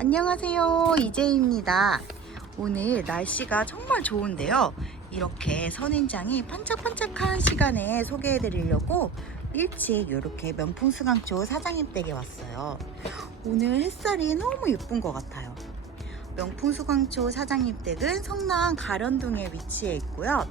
안녕하세요. 이재입니다. 오늘 날씨가 정말 좋은데요. 이렇게 선인장이 반짝반짝한 시간에 소개해 드리려고 일찍 이렇게 명품 수강초 사장님 댁에 왔어요. 오늘 햇살이 너무 예쁜 것 같아요. 명품 수강초 사장님 댁은 성남 가련동에 위치해 있고요.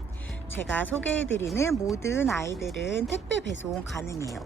제가 소개해 드리는 모든 아이들은 택배 배송 가능해요.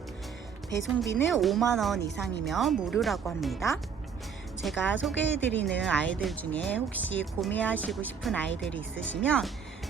배송비는 5만원 이상이면 무료라고 합니다. 제가 소개해드리는 아이들 중에 혹시 구매하시고 싶은 아이들이 있으시면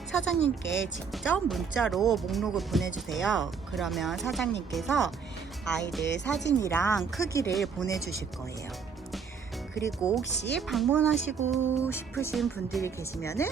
사장님께 직접 문자로 목록을 보내주세요. 그러면 사장님께서 아이들 사진이랑 크기를 보내주실 거예요. 그리고 혹시 방문하시고 싶으신 분들이 계시면은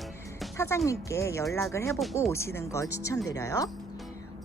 사장님께 연락을 해보고 오시는 걸 추천드려요.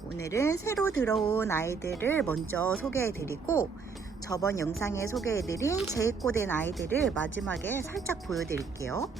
오늘은 새로 들어온 아이들을 먼저 소개해드리고 저번 영상에 소개해드린 재입고된 아이들을 마지막에 살짝 보여드릴게요.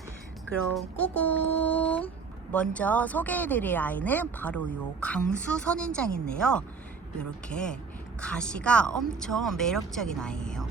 그럼 꼬공! 먼저 소개해드릴 아이는 바로 요 강수 선인장인데요. 이렇게 가시가 엄청 매력적인 아이예요.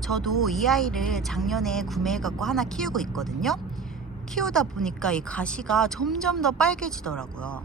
저도 이 아이를 작년에 구매해갖고 하나 키우고 있거든요. 키우다 보니까 이 가시가 점점 더 빨개지더라고요.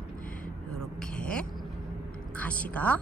이렇게 가시가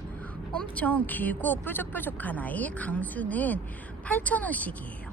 엄청 길고 뾰족뾰족한 아이 강수는 8,000원씩이에요.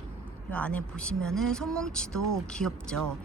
이 안에 보시면은 손뭉치도 귀엽죠.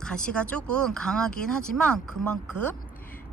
가시가 조금 강하긴 하지만 그만큼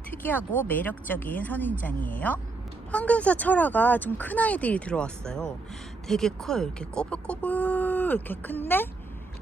특이하고 매력적인 선인장이에요. 황금사 철화가 좀 큰 아이들이 들어왔어요. 되게 커요. 이렇게 꼬불꼬불 이렇게 큰데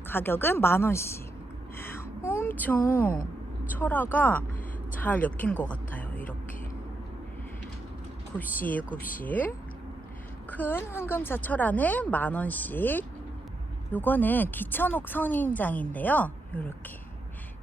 가격은 만 원씩. 엄청 철화가 잘 엮인 것 같아요. 굽실굽실. 큰 황금사 철화는 만원씩. 요거는 기천옥 선인장인데요. 요렇게.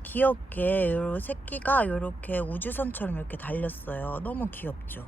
귀엽게 요 새끼가 요렇게 우주선처럼 이렇게 달렸어요. 너무 귀엽죠?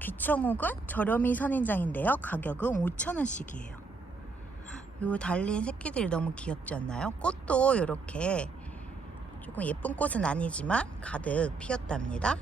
기천옥은 저렴이 선인장인데요. 가격은 5천원씩이에요. 요 달린 새끼들이 너무 귀엽지 않나요? 꽃도 요렇게 조금 예쁜 꽃은 아니지만 가득 피었답니다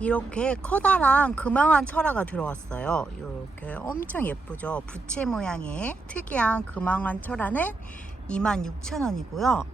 이렇게 커다란 금왕한 철화가 들어왔어요. 이렇게 엄청 예쁘죠. 부채 모양의 특이한 금왕한 철화는 26,000원이고요.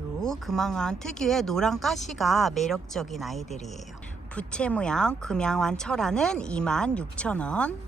요 금왕한 특유의 노란 가시가 매력적인 아이들이에요. 부채 모양 금양환 철화는 26,000원.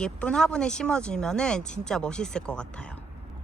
예쁜 화분에 심어주면은 진짜 멋있을 것 같아요.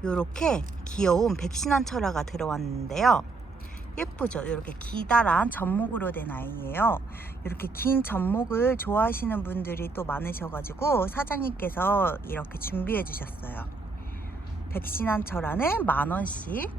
요렇게 귀여운 백신한 철화가 들어왔는데요. 예쁘죠? 이렇게 기다란 접목으로 된 아이예요. 이렇게 긴 접목을 좋아하시는 분들이 또 많으셔가지고 사장님께서 이렇게 준비해 주셨어요. 백신한 철화는 만원씩.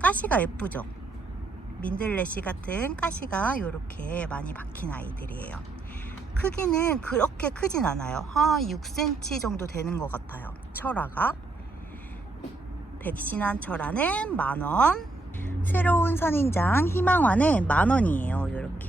가시가 예쁘죠? 민들레시 같은 가시가 이렇게 많이 박힌 아이들이에요. 크기는 그렇게 크진 않아요. 한 6cm 정도 되는 것 같아요. 철화가. 백신한 철화는 만원. 새로운 선인장 희망화는 만원이에요. 이렇게.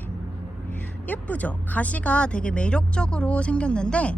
예쁘죠? 가시가 되게 매력적으로 생겼는데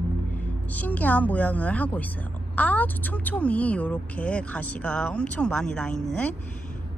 신기한 모양을 하고 있어요. 아주 촘촘히 이렇게 가시가 엄청 많이 나 있는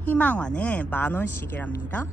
희망화는 만원씩이랍니다.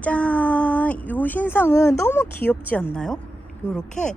짠! 요 신상은 너무 귀엽지 않나요? 이렇게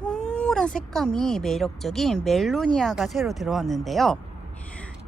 노란 색감이 매력적인 멜로니아가 새로 들어왔는데요.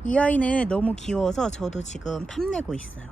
이 아이는 너무 귀여워서 저도 지금 탐내고 있어요.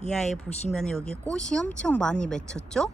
이 아이 보시면 여기 꽃이 엄청 많이 맺혔죠?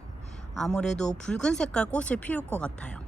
아무래도 붉은 색깔 꽃을 피울 것 같아요.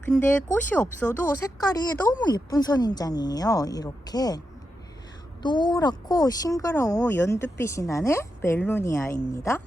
근데 꽃이 없어도 색깔이 너무 예쁜 선인장이에요. 이렇게 노랗고 싱그러운 연두빛이 나는 멜로니아입니다.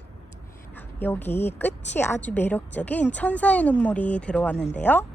여기 끝이 아주 매력적인 천사의 눈물이 들어왔는데요.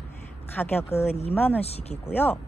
가격은 2만원씩이고요.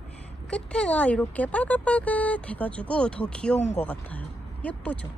끝에가 이렇게 빨글빨글 돼가지고 더 귀여운 것 같아요. 예쁘죠?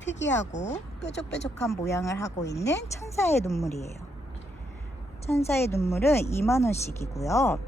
특이하고 뾰족뾰족한 모양을 하고 있는 천사의 눈물이에요. 천사의 눈물은 2만원씩이고요.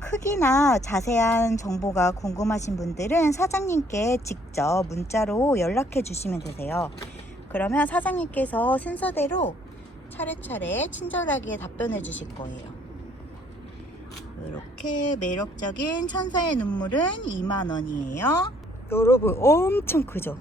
크기나 자세한 정보가 궁금하신 분들은 사장님께 직접 문자로 연락해 주시면 되세요. 그러면 사장님께서 순서대로 차례차례 친절하게 답변해 주실 거예요. 이렇게 매력적인 천사의 눈물은 2만원이에요. 여러분 엄청 크죠?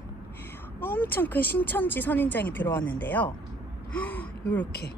엄청 큰 신천지 선인장이 들어왔는데요. 이렇게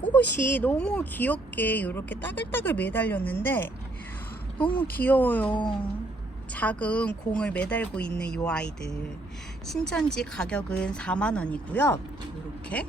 꽃이 너무 귀엽게 이렇게 따글따글 매달렸는데 너무 귀여워요. 작은 공을 매달고 있는 이 아이들. 신천지 가격은 4만원이고요. 이렇게.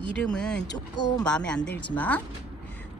이름은 조금 마음에 안 들지만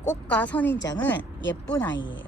꽃과 선인장은 예쁜 아이예요.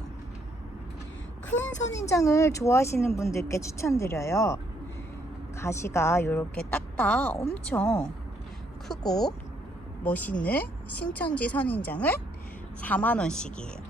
큰 선인장을 좋아하시는 분들께 추천드려요. 가시가 이렇게 딱딱 엄청 크고 멋있는 신천지 선인장은 4만원씩이에요.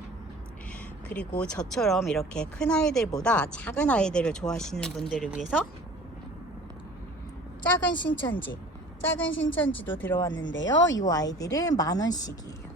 그리고 저처럼 이렇게 큰 아이들보다 작은 아이들을 좋아하시는 분들을 위해서 작은 신천지, 작은 신천지도 들어왔는데요. 이 아이들은 만원씩이에요.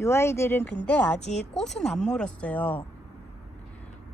이 아이들은 근데 아직 꽃은 안 물었어요.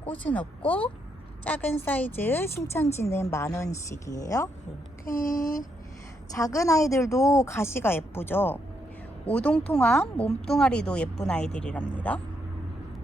꽃은 없고 작은 사이즈 신천지는 만원씩이에요. 이렇게 작은 아이들도 가시가 예쁘죠. 오동통함 몸뚱아리도 예쁜 아이들이랍니다.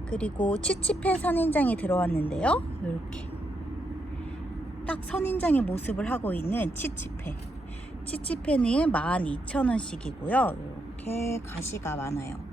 그리고 치치페 선인장이 들어왔는데요. 이렇게 딱 선인장의 모습을 하고 있는 치치페. 치치페는 12,000원씩이고요. 이렇게 가시가 많아요.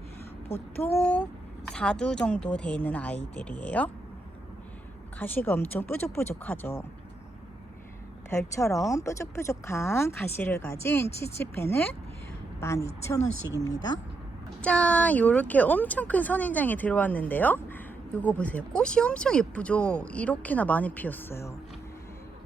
보통 4두 정도 되는 아이들이에요. 가시가 엄청 뾰족뾰족하죠. 별처럼 뾰족뾰족한 가시를 가진 치치페는 12,000원씩입니다. 짠! 이렇게 엄청 큰 선인장이 들어왔는데요. 이거 보세요. 꽃이 엄청 예쁘죠? 이렇게나 많이 피었어요.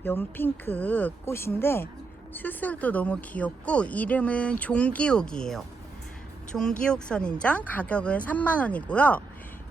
연핑크 꽃인데 수술도 너무 귀엽고 이름은 종기옥이에요. 종기옥 선인장 가격은 3만원이고요.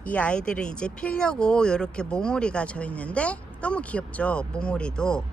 이 아이들은 이제 피려고 이렇게 몽우리가 져 있는데 너무 귀엽죠? 몽우리도.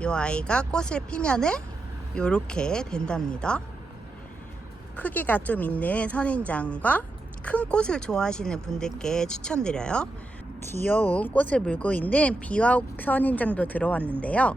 이 아이가 꽃을 피면은 이렇게 된답니다. 크기가 좀 있는 선인장과 큰 꽃을 좋아하시는 분들께 추천드려요. 귀여운 꽃을 물고 있는 비와옥 선인장도 들어왔는데요.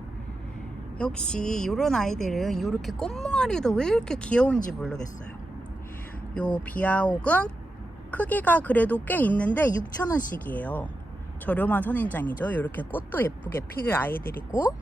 역시 이런 아이들은 이렇게 꽃몽아리도 왜 이렇게 귀여운지 모르겠어요. 요 비와옥은 크기가 그래도 꽤 있는데 6,000원씩이에요. 저렴한 선인장이죠. 이렇게 꽃도 예쁘게 피울 아이들이고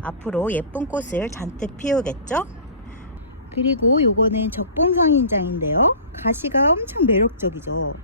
앞으로 예쁜 꽃을 잔뜩 피우겠죠? 그리고 요거는 적봉선인장인데요. 가시가 엄청 매력적이죠.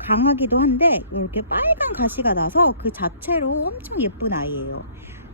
강하기도 한데 이렇게 빨간 가시가 나서 그 자체로 엄청 예쁜 아이예요.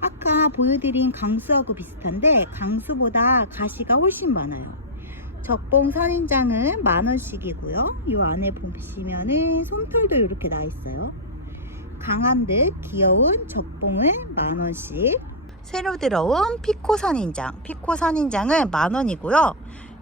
아까 보여드린 강수하고 비슷한데 강수보다 가시가 훨씬 많아요. 적봉 선인장은 만원씩이고요. 이 안에 보시면은 솜털도 이렇게 나 있어요. 강한 듯 귀여운 적봉은 만원씩. 새로 들어온 피코 선인장. 피코 선인장은 만원이고요.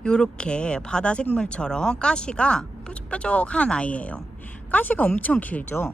이렇게 바다 생물처럼 가시가 뾰족뾰족한 아이예요. 가시가 엄청 길죠.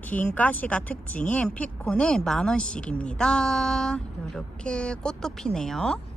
긴 가시가 특징인 피코는 만원씩입니다. 이렇게 꽃도 피네요.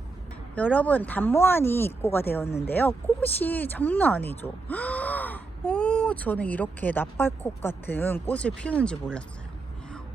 여러분 단모안이 입고가 되었는데요. 꽃이 장난 아니죠. 오, 저는 이렇게 나팔꽃 같은 꽃을 피우는지 몰랐어요.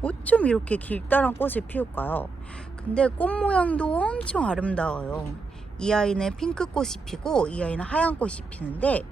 어쩜 이렇게 길다란 꽃을 피울까요? 근데 꽃 모양도 엄청 아름다워요. 이 아이는 핑크꽃이 피고 이 아이는 하얀 꽃이 피는데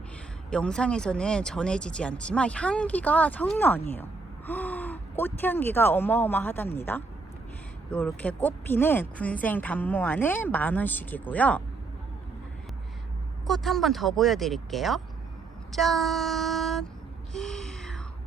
영상에서는 전해지지 않지만 향기가 장난 아니에요. 꽃향기가 어마어마하답니다. 이렇게 꽃피는 군생 단모아는 만원씩이고요. 꽃 한 번 더 보여드릴게요. 짠!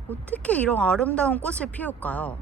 어떻게 이런 아름다운 꽃을 피울까요?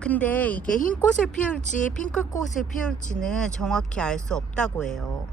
근데 이게 흰 꽃을 피울지 핑크 꽃을 피울지는 정확히 알 수 없다고 해요.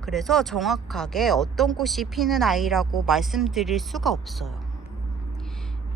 그래서 정확하게 어떤 꽃이 피는 아이라고 말씀드릴 수가 없어요.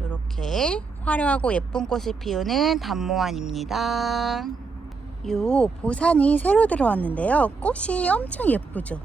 이렇게 화려하고 예쁜 꽃을 피우는 단모환입니다. 요 보산이 새로 들어왔는데요. 꽃이 엄청 예쁘죠?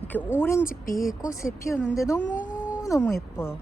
이렇게 오렌지빛 꽃을 피우는데 너무너무 예뻐요.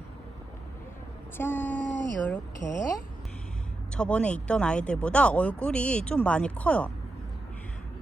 짠, 이렇게 저번에 있던 아이들보다 얼굴이 좀 많이 커요.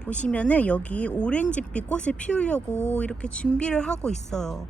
보시면은 여기 오렌지빛 꽃을 피우려고 이렇게 준비를 하고 있어요.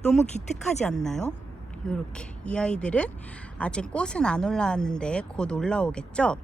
너무 기특하지 않나요? 이렇게 이 아이들은 아직 꽃은 안 올라왔는데 곧 올라오겠죠?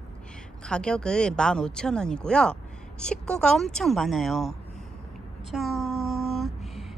가격은 15,000원이고요. 식구가 엄청 많아요. 짠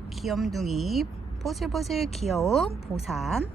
귀염둥이 보슬보슬 귀여운 보산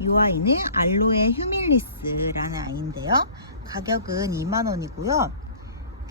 이 아이는 알로에 휴밀리스라는 아이인데요. 가격은 2만원이고요.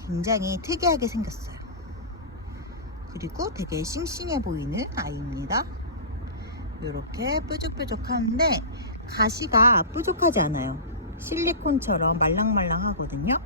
굉장히 특이하게 생겼어요. 그리고 되게 싱싱해 보이는 아이입니다. 이렇게 뾰족뾰족하는데 가시가 뾰족하지 않아요. 실리콘처럼 말랑말랑하거든요.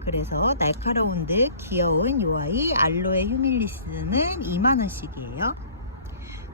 그래서 날카로운 듯 귀여운 이 아이 알로에 휴밀리스는 2만원씩이에요.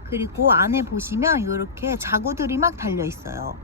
그리고 안에 보시면 이렇게 자구들이 막 달려 있어요.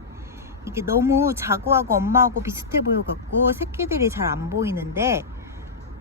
이게 너무 자구하고 엄마하고 비슷해 보여갖고 새끼들이 잘 안 보이는데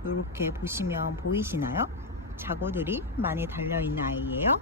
이렇게 보시면 보이시나요? 자구들이 많이 달려있는 아이예요.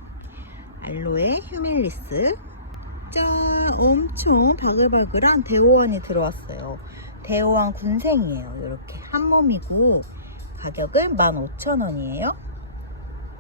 알로에 휴밀리스. 짠! 엄청 바글바글한 대호환이 들어왔어요. 대호환 군생이에요. 이렇게 한 몸이고 가격은 15,000원이에요.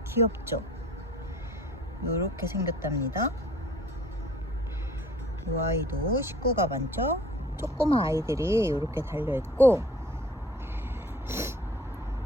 귀엽죠? 이렇게 생겼답니다. 이 아이도 식구가 많죠? 조그만 아이들이 이렇게 달려있고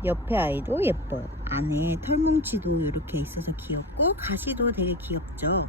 옆에 아이도 예뻐요. 안에 털뭉치도 이렇게 있어서 귀엽고 가시도 되게 귀엽죠.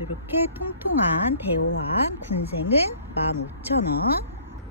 이렇게 통통한 대호한 군생은 15,000원.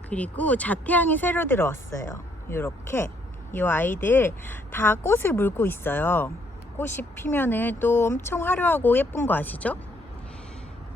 그리고 자태양이 새로 들어왔어요. 이렇게 이 아이들 다 꽃을 물고 있어요. 꽃이 피면은 또 엄청 화려하고 예쁜 거 아시죠?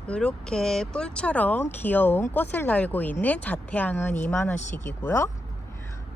이렇게 뿔처럼 귀여운 꽃을 달고 있는 자태양은 2만원씩이고요.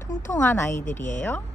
통통한 아이들이에요.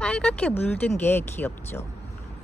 빨갛게 물든 게 귀엽죠.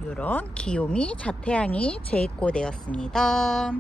이런 귀요미 자태양이 재입고되었습니다.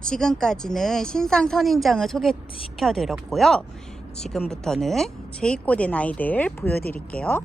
지금까지는 신상 선인장을 소개시켜 드렸고요. 지금부터는 재입고된 아이들 보여드릴게요.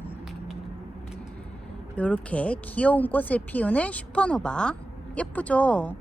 이렇게 귀여운 꽃을 피우는 슈퍼노바 예쁘죠?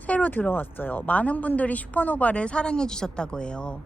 새로 들어왔어요. 많은 분들이 슈퍼노바를 사랑해 주셨다고 해요.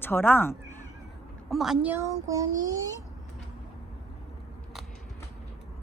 저랑 어머 안녕 고양이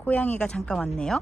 고양이가 잠깐 왔네요.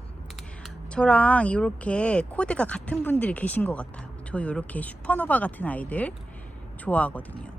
저랑 이렇게 코드가 같은 분들이 계신 것 같아요. 저 이렇게 슈퍼노바 같은 아이들 좋아하거든요.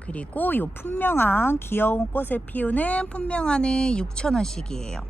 그리고 이 분명한 귀여운 꽃을 피우는 분명한은 6,000원씩이에요.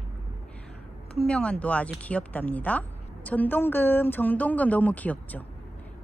분명한도 아주 귀엽답니다. 전동금, 정동금 너무 귀엽죠?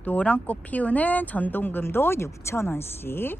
노란 꽃 피우는 전동금도 6,000원씩.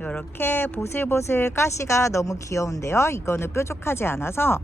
이렇게 보슬보슬 가시가 너무 귀여운데요. 이거는 뾰족하지 않아서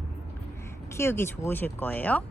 키우기 좋으실 거예요.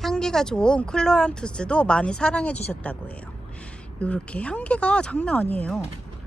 향기가 좋은 클로란투스도 많이 사랑해 주셨다고 해요. 이렇게 향기가 장난 아니에요.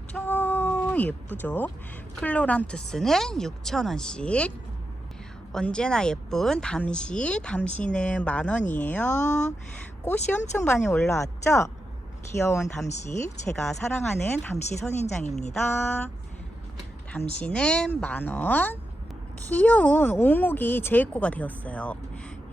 짠 예쁘죠? 클로란투스는 6,000원씩. 언제나 예쁜 담시. 담시는 만원이에요. 꽃이 엄청 많이 올라왔죠? 귀여운 담시. 제가 사랑하는 담시 선인장입니다. 담시는 만원. 귀여운 옹옥이 재입고가 되었어요.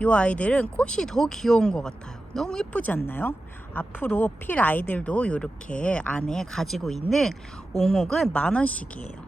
이 아이들은 꽃이 더 귀여운 것 같아요. 너무 예쁘지 않나요? 앞으로 필 아이들도 이렇게 안에 가지고 있는 옹옥은 만원씩이에요.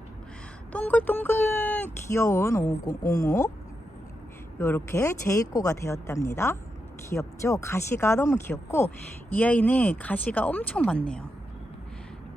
동글동글 귀여운 옹옥. 이렇게 재입고가 되었답니다. 귀엽죠? 가시가 너무 귀엽고 이 아이는 가시가 엄청 많네요.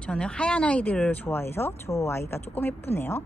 저는 하얀 아이들을 좋아해서 저 아이가 조금 예쁘네요.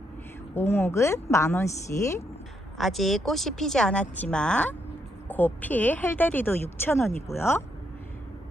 옹옥은 만원씩. 아직 꽃이 피지 않았지만 곧 필 헬데리도 6,000원이고요.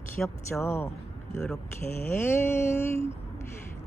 귀엽죠? 이렇게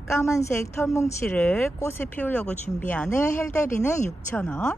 까만색 털뭉치를 꽃을 피우려고 준비하는 헬데리는 6,000원.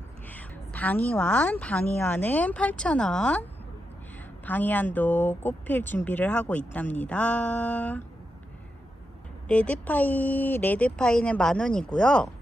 방이완, 방이완은 8,000원. 방이완도 꽃필 준비를 하고 있답니다. 레드파이, 레드파이는 만원이고요.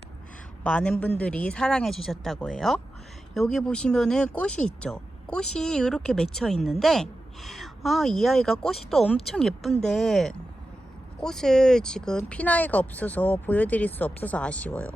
많은 분들이 사랑해 주셨다고 해요. 여기 보시면은 꽃이 있죠. 꽃이 이렇게 맺혀 있는데, 아, 이 아이가 꽃이 또 엄청 예쁜데, 꽃을 지금 피나이가 없어서 보여드릴 수 없어서 아쉬워요.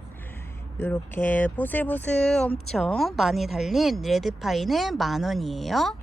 이렇게 보슬보슬 엄청 많이 달린 레드파이는 만원이에요.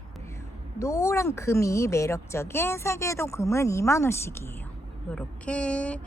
노란 금이 매력적인 세계도 금은 2만원씩이에요. 이렇게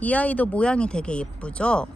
이 아이도 모양이 되게 예쁘죠?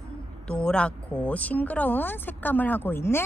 노랗고 싱그러운 색감을 하고 있는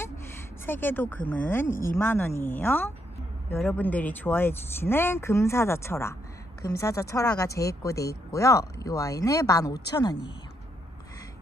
세계도 금은 2만원이에요. 여러분들이 좋아해 주시는 금사자 철화. 금사자 철화가 재입고돼 있고요. 이 아이는 15,000원이에요.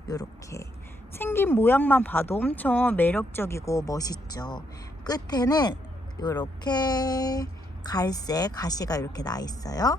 이렇게 생긴 모양만 봐도 엄청 매력적이고 멋있죠. 끝에는 이렇게 갈색 가시가 이렇게 나 있어요.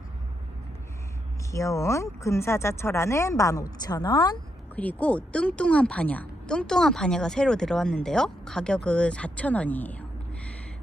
귀여운 금사자 철화는 15,000원. 그리고 뚱뚱한 반야. 뚱뚱한 반야가 새로 들어왔는데요. 가격은 4,000원이에요.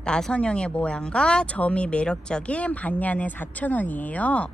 나선형의 모양과 점이 매력적인 반야는 4,000원이에요.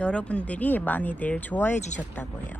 여러분들이 많이들 좋아해 주셨다고 해요.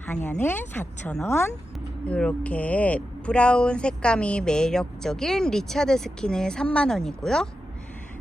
반야는 4,000원. 이렇게 브라운 색감이 매력적인 리차드 스킨은 3만원이고요.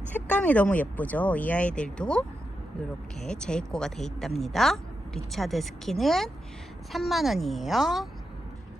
색감이 너무 예쁘죠? 이 아이들도 이렇게 재입고가 돼 있답니다. 리차드 스킨은 3만원이에요.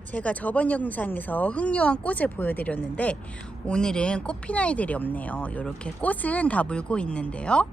제가 저번 영상에서 흥룡한 꽃을 보여드렸는데 오늘은 꽃핀 아이들이 없네요. 이렇게 꽃은 다 물고 있는데요.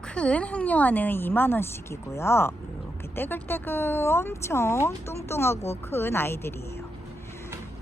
큰 흥룡화는 2만원씩이고요. 이렇게 떼글떼글 엄청 뚱뚱하고 큰 아이들이에요.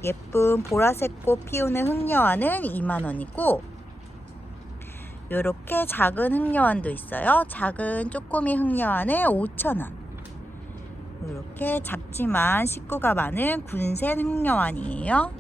예쁜 보라색 꽃 피우는 흥녀화는 2만원이고 이렇게 작은 흥녀환도 있어요. 작은 쪼꼬미 흥녀환은 5,000원. 이렇게 작지만 식구가 많은 군센 흥녀환이에요.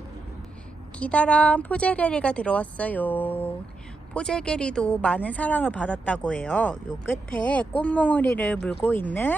기다란 포젤게리가 들어왔어요. 포젤게리도 많은 사랑을 받았다고 해요. 요 끝에 꽃몽우리를 물고 있는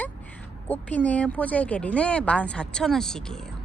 꽃피는 포젤게리는 14,000원씩이에요.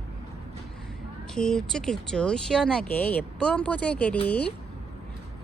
길쭉길쭉 시원하게 예쁜 포젤게리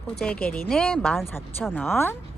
포젤게리는 14,000원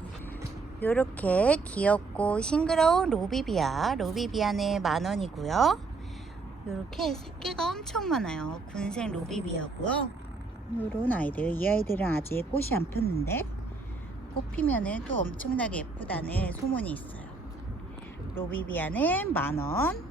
이렇게 귀엽고 싱그러운 로비비아. 로비비아는 만원이고요. 이렇게 새끼가 엄청 많아요. 군생 로비비아고요. 이런 아이들 이 아이들은 아직 꽃이 안 폈는데 꽃 피면은 또 엄청나게 예쁘다는 소문이 있어요. 로비비아는 만원.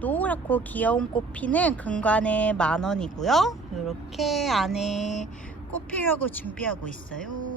노랗고 귀여운 꽃피는 근간에 만원이고요. 이렇게 안에 꽃 피려고 준비하고 있어요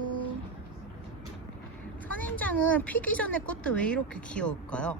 선인장은 피기 전에 꽃도 왜 이렇게 귀여울까요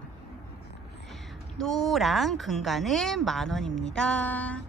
노랑 근간은 만원입니다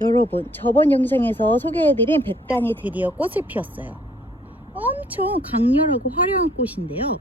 여러분 저번 영상에서 소개해드린 백단이 드디어 꽃을 피웠어요 엄청 강렬하고 화려한 꽃인데요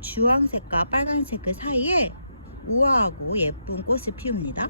주황색과 빨간색 그 사이에 우아하고 예쁜 꽃을 피웁니다.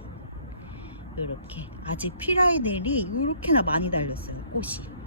이렇게 아직 피라이들이 이렇게나 많이 달렸어요. 꽃이.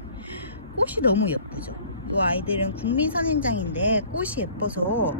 꽃이 너무 예쁘죠. 이 아이들은 국민 선인장인데 꽃이 예뻐서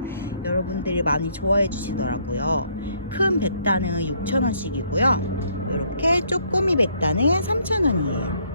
여러분들이 많이 좋아해 주시더라고요. 큰 백단은 6,000원씩이고요. 이렇게 쪼꼬미 백단은 3,000원이에요.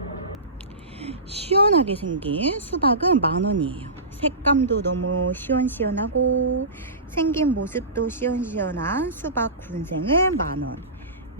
시원하게 생긴 수박은 만원이에요. 색감도 너무 시원시원하고 생긴 모습도 시원시원한 수박 군생은 만원.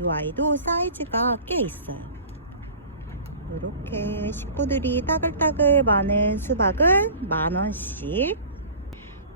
이 아이도 사이즈가 꽤 있어요. 이렇게 식구들이 따글따글 많은 수박은 만원씩.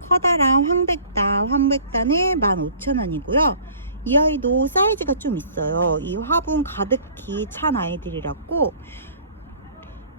커다란 황백단, 황백단은 15,000원이고요. 이 아이도 사이즈가 좀 있어요. 이 화분 가득히 찬 아이들이라고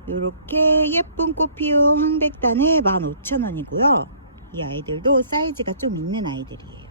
이렇게 예쁜 꽃 피운 황백단에 15,000원이고요. 이 아이들도 사이즈가 좀 있는 아이들이에요.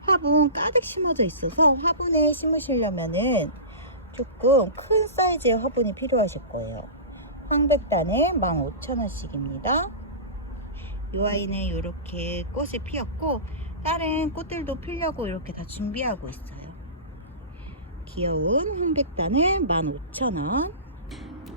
화분 가득 심어져 있어서 화분에 심으시려면은 조금 큰 사이즈의 화분이 필요하실 거예요. 황백단에 15,000원씩입니다. 이 아이는 이렇게 꽃이 피었고 다른 꽃들도 피려고 이렇게 다 준비하고 있어요. 귀여운 황백단은 15,000원.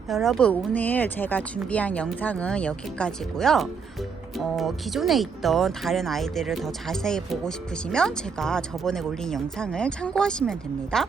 여러분 오늘 제가 준비한 영상은 여기까지고요. 어, 기존에 있던 다른 아이들을 더 자세히 보고 싶으시면 제가 저번에 올린 영상을 참고하시면 됩니다.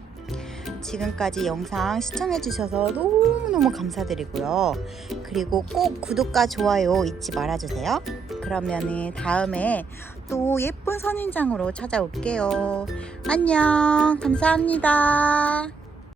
지금까지 영상 시청해주셔서 너무너무 감사드리고요. 그리고 꼭 구독과 좋아요 잊지 말아주세요. 그러면은 다음에 또 예쁜 선인장으로 찾아올게요. 안녕. 감사합니다.